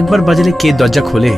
একবার বাজালে কে দরজা খোলে?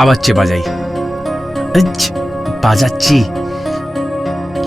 আবার চেয়ে বাজাই। বাজাচ্ছি।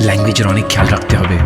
ল্যাঙ্গুয়েজের অনেক খেয়াল রাখতে হবে।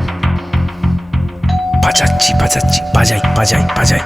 বাজাচ্ছি বাজাচ্ছি, বাজাই বাজাই বাজাই।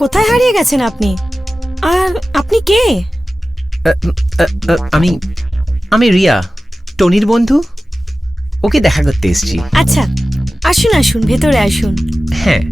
কোথায় হারিয়ে গেছেন আপনি? আর আপনি কে? আমি আমি রিয়া টনির বন্ধু। ওকে দেখা করতে এসেছি। আচ্ছা আসুন আসুন ভেতরে আসুন। হ্যাঁ।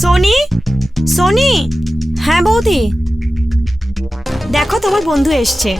সোনি? সোনি? হ্যাঁ বৌদি? দেখো তোমার বন্ধু এসছে।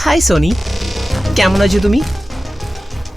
হাই সোনি কেমন আছো তুমি?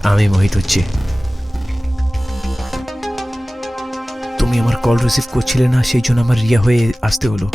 আমি মোহিত হচ্ছে। তুমি আমার কল রিসিভ করছিলে না সেই জন্য আমার রিয়া হয়ে আসতে হলো।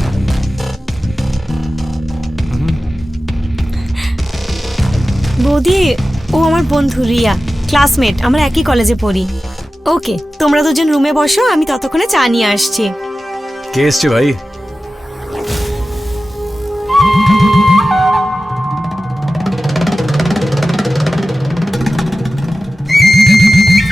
বৌদি ও আমার বন্ধু রিয়া ক্লাসমেট আমরা একই কলেজে পড়ি। ওকে তোমরা দুজন রুমে বসো আমি ততক্ষণে চা নিয়ে আসছি। কে এসছে ভাই?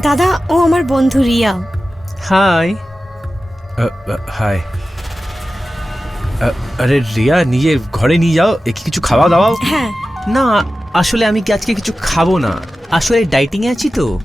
দাদা ও আমার বন্ধু রিয়া। হাই। হাই। আরে রিয়া নিজের ঘরে নিয়ে যাও একে কিছু খাওয়া দাওয়া হ্যাঁ। না আসলে আমি কি আজকে কিছু খাব না? আসলে ডাইটিং এ আছি তো।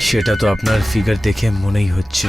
সেটা তো আপনার ফিগার দেখে মনেই হচ্ছে।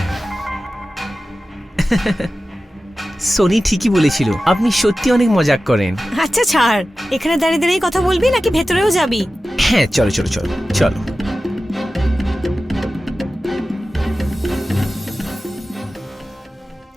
সোনি ঠিকই বলেছিল আপনি সত্যি অনেক মজাক করেন। আচ্ছা ছাড়। এখানে দাঁড়িয়ে দাঁড়িয়ে কথা বলবি নাকি ভেতরেও যাবি? হ্যাঁ চলো চলো চলো চলো।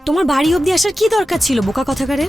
তোমার বাড়ি অবধি আসার কি দরকার ছিল বোকা কথাকারে?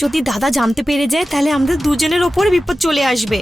যদি দাদা জানতে পেরে যায় তাহলে আমাদের দুজনের ওপরে বিপদ চলে আসবে।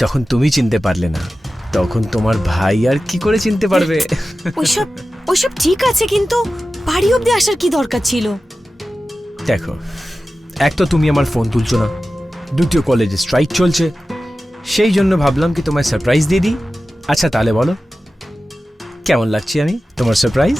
যখন তুমি চিনতে পারলে না তখন তোমার ভাই আর কি করে চিনতে পারবে? ওইসব ওইসব ঠিক আছে কিন্তু বাড়ি অবধি আসার কি দরকার ছিল? দেখো এক তো তুমি আমার ফোন তুলছো না দ্বিতীয় কলেজে স্ট্রাইক চলছে সেই জন্য ভাবলাম কি তোমায় সারপ্রাইজ দিয়ে দিই। আচ্ছা তাহলে বলো কেমন লাগছি আমি তোমার সারপ্রাইজ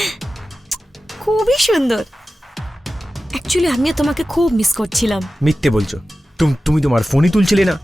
খুবই সুন্দর। অ্যাকচুয়ালি আমিও তোমাকে খুব মিস করছিলাম। মিথ্যে বলছো। তুম তুমি তোমার ফোনই তুলছিলে না।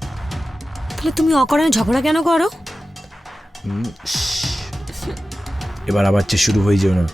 তাহলে তুমি অকারণে ঝগড়া কেন করো? এবার আবার যে শুরু হয়ে যেও না।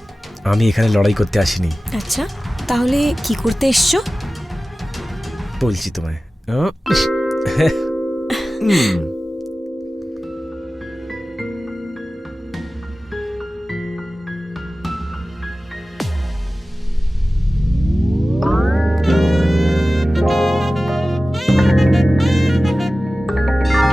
আমি এখানে লড়াই করতে আসিনি। আচ্ছা তাহলে কি করতে এসছো? বলছি তোমায়।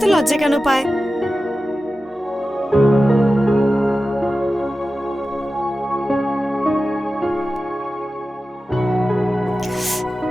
এত লজ্জা কেন পায়?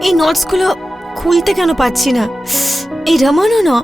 এই নোটসগুলো খুলতে কেন পাচ্ছি না? এই রমানও না,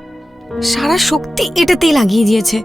সারা শক্তি এটাতেই লাগিয়ে দিয়েছে।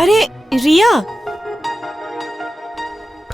আরে, রিয়া!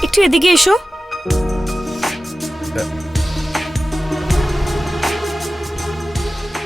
একটু এদিকে এসো।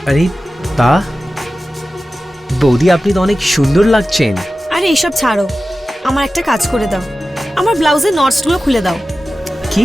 আরে তা? বৌদি আপনি তো অনেক সুন্দর লাগছেন। আরে এসব ছাড়ো। আমার একটা কাজ করে দাও। আমার ব্লাউজের নটসগুলো খুলে দাও। কি?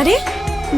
আরে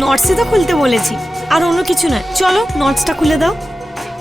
নটসে তো খুলতে বলেছি। আর অন্য কিছু না চলো নটসটা খুলে দাও।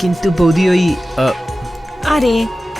কিন্তু বৌদি ওই আরে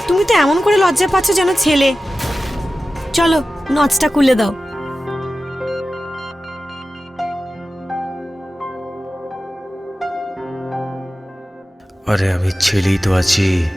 তুমি তো এমন করে লজ্জা পাচ্ছ যেন ছেলে। চলো নটসটা খুলে দাও। আরে আমি ছেলেই তো আছি।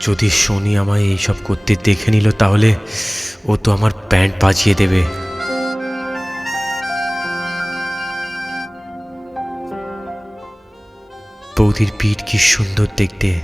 যদি শনি আমায় এইসব করতে দেখে নিল তাহলে ও তো আমার প্যান্ট বাজিয়ে দেবে। বৌদির পিঠ কি সুন্দর দেখতে।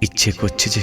ইচ্ছে করছে যে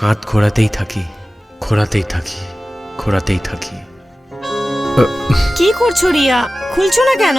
হাত ঘোরাতেই থাকি। ঘোরাতেই থাকি খোরাতেই থাকি। কি করছ রিয়া? খুলছো না কেন?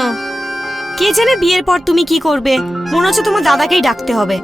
কে জানে বিয়ের পর তুমি কি করবে? মনে হচ্ছে তোমার দাদাকেই ডাকতে হবে।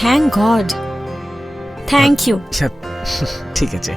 থ্যাংক গড থ্যাংক ইউ আচ্ছা ঠিক আছে।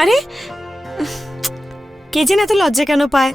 আরে কে যেন এত লজ্জা কেন পায়?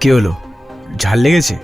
কি হলো? ঝাল লেগেছে?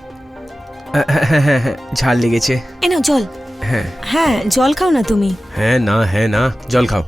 আহ, হ্যাঁ হ্যাঁ হ্যাঁ ঝাল লেগেছে। এ নাও জল। হ্যাঁ হ্যাঁ জল খাও না তুমি হ্যাঁ না হ্যাঁ না জল খাও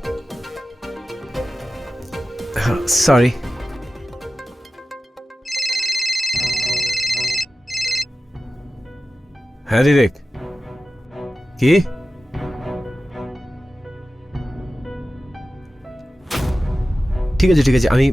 সরি হ্যাঁ বিবেক কি ঠিক আছে ঠিক আছে আমি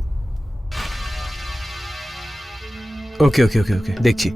ওকে ওকে ওকে ওকে দেখছি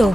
হলো?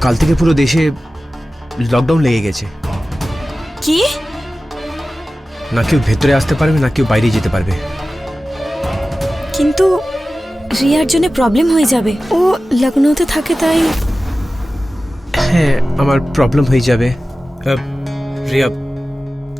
কাল থেকে পুরো দেশে লকডাউন লেগে গেছে। কি? না কেউ ভেতরে আসতে পারবে না কেউ বাইরে যেতে পারবে। কিন্তু রিয়ার জন্য প্রবলেম হয়ে যাবে। ও লখনৌতে থাকে তাই হ্যাঁ আমার প্রবলেম হয়ে যাবে। রিয়া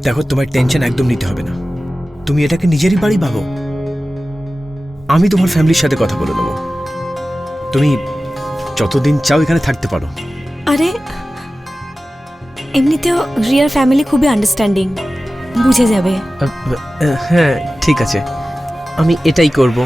দেখো তোমার টেনশন একদম নিতে হবে না। তুমি এটাকে নিজেরই বাড়ি ভাবো। আমি তোমার ফ্যামিলির সাথে কথা বলে নেব। তুমি যতদিন চাও এখানে থাকতে পারো। আরে এমনিতেও রিয়ার ফ্যামিলি খুবই আন্ডারস্ট্যান্ডিং বুঝে যাবে। হ্যাঁ ঠিক আছে। আমি এটাই করব।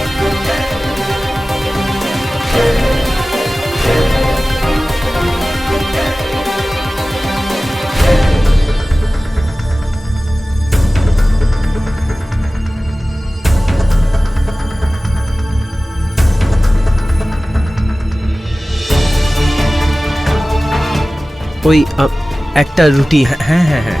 ওই আহ, একটা রুটি হ্যাঁ হ্যাঁ হ্যাঁ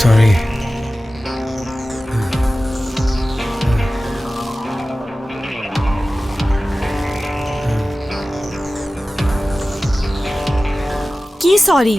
Sorry. কি সরি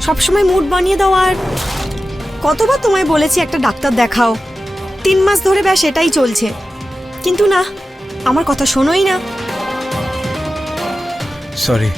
সবসময় মুড বানিয়ে দাও আর কতবার তোমায় বলেছি একটা ডাক্তার দেখাও। তিন মাস ধরে ব্যাস এটাই চলছে। কিন্তু না আমার কথা শোনোই না। সরি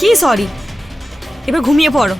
কি সরি এবার ঘুমিয়ে পড়ো।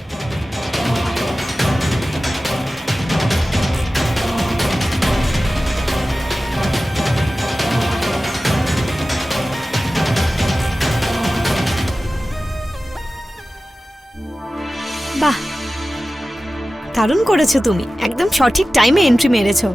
দারুণ করেছ তুমি। একদম সঠিক টাইমে এন্ট্রি মেরেছো।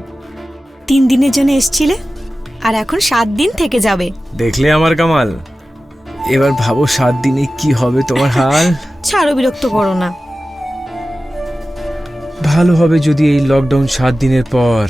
তিন দিনের জন্য এসছিলে আর এখন সাত দিন থেকে যাবে। দেখলে আমার কামাল? এবার ভাবো সাত দিনে কি হবে তোমার হাল? ছাড়ো বিরক্ত করো না। ভালো হবে যদি এই লকডাউন সাত দিনের পর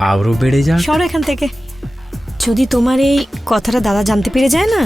আরও বেড়ে যাক। সরো এখান থেকে। যদি তোমার এই কথাটা দাদা জানতে পেরে যায় না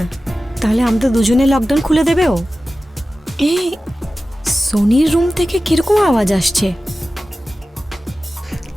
তাহলে আমাদের দুজনে লকডাউন খুলে দেবে ও এই সোনির রুম থেকে কীরকম আওয়াজ আসছে?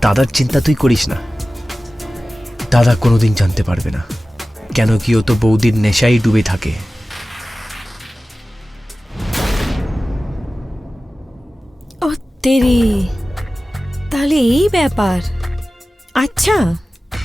দাদার চিন্তা তুই করিস না। দাদা কোনোদিন জানতে পারবে না কেন কি ও তো বৌদির নেশাই ডুবে থাকে। ও তেরি তাহলে এই ব্যাপার। আচ্ছা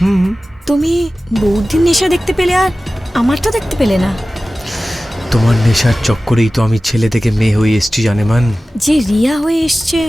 হুম। তুমি বৌদির নেশা দেখতে পেলে আর আমারটা দেখতে পেলে না। তোমার নেশার চক্করেই তো আমি ছেলে থেকে মেয়ে হয়ে এসছি জানেমান যে রিয়া হয়ে এসছে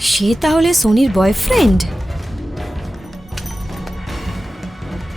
সে তাহলে সোনির বয়ফ্রেন্ড?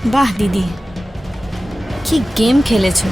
বাহ দিদি। কি গেম খেলেছো?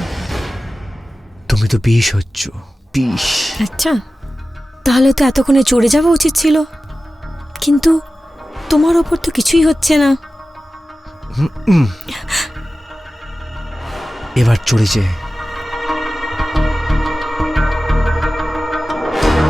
তুমি তো বিষ হচ্ছ। বিষ আচ্ছা তাহলে তো এতক্ষণে চড়ে যাওয়া উচিত ছিল। কিন্তু তোমার ওপর তো কিছুই হচ্ছে না। এবার চড়ে যে।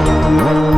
চড়েছে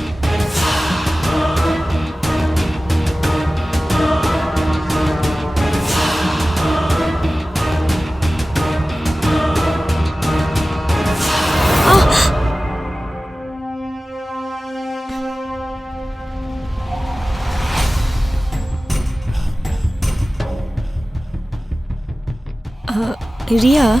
রিয়া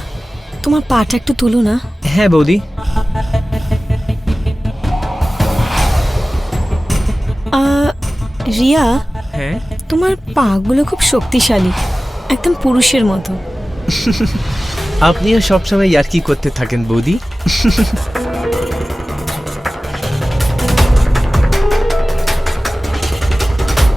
তোমার পাটা একটু তুলো না। হ্যাঁ বৌদি। রিয়া হ্যাঁ? তোমার পাগুলো খুব শক্তিশালী একদম পুরুষের মতো। আপনিও সবসময় ইয়ার্কি করতে থাকেন বৌদি।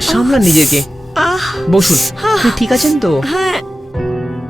সামলান নিজেকে। আহ বসুন ঠিক আছেন তো? হ্যাঁ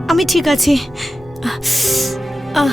আমি ঠিক আছি। আহ,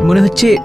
মনে হচ্ছে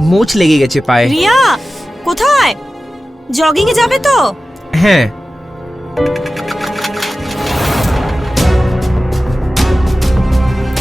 মোচ লেগে গেছে পায়ে। রিয়া কোথায়? জগিং এ যাবে তো? হ্যাঁ।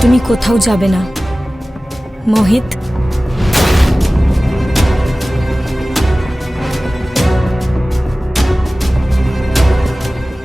তুমি কোথাও যাবে না। মোহিত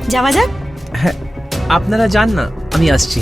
যাওয়া যাক? হ্যাঁ আপনারা যান না আমি আসছি।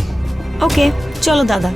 ওকে চলো দাদা।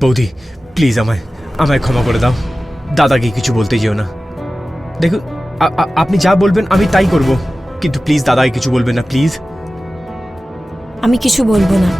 বৌদি প্লিজ আমায় আমায় ক্ষমা করে দাও। দাদাকে কিছু বলতে যেও না। দেখুন আপনি যা বলবেন আমি তাই করব। কিন্তু প্লিজ দাদাকে কিছু বলবেন না প্লিজ। আমি কিছু বলব না।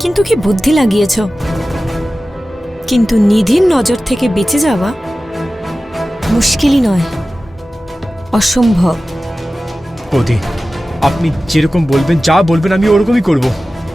কিন্তু কি বুদ্ধি লাগিয়েছ? কিন্তু নিধির নজর থেকে বেঁচে যাওয়া মুশকিলই নয় অসম্ভব। বৌদি আপনি যেরকম বলবেন যা বলবেন আমি ওরকমই করব।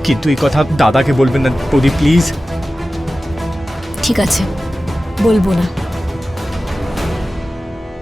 কিন্তু এই কথা দাদাকে বলবেন না বৌদি প্লিজ। ঠিক আছে বলব না।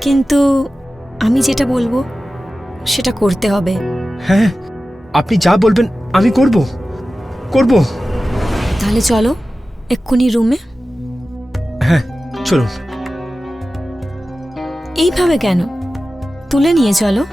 কিন্তু আমি যেটা বলব সেটা করতে হবে। হ্যাঁ আপনি যা বলবেন আমি করব। করব। তাহলে চলো এক্ষুনি রুমে। হ্যাঁ চলুন। এইভাবে কেন? তুলে নিয়ে চলো।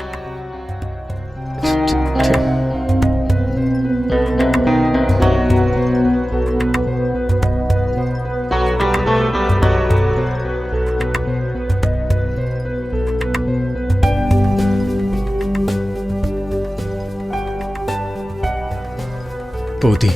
বৌদি,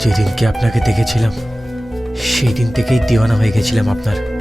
যেদিনকে আপনাকে দেখেছিলাম সেই দিন থেকেই দিওয়ানা হয়ে গেছিলাম আপনার।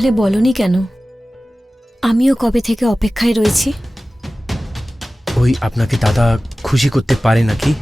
তাহলে বলনি কেন? আমিও কবে থেকে অপেক্ষায় রয়েছি? ওই আপনাকে দাদা খুশি করতে পারে নাকি?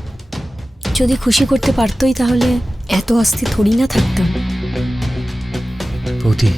যদি খুশি করতে পারতোই তাহলে এত অস্থির থরি না থাকতাম। বৌদি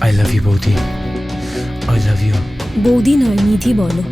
আই লাভ ইউ বৌদি। আই লাভ ইউ বৌদি নয় নিধি বলো।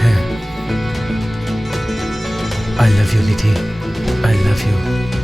হ্যাঁ। I love you Nidhi. I love you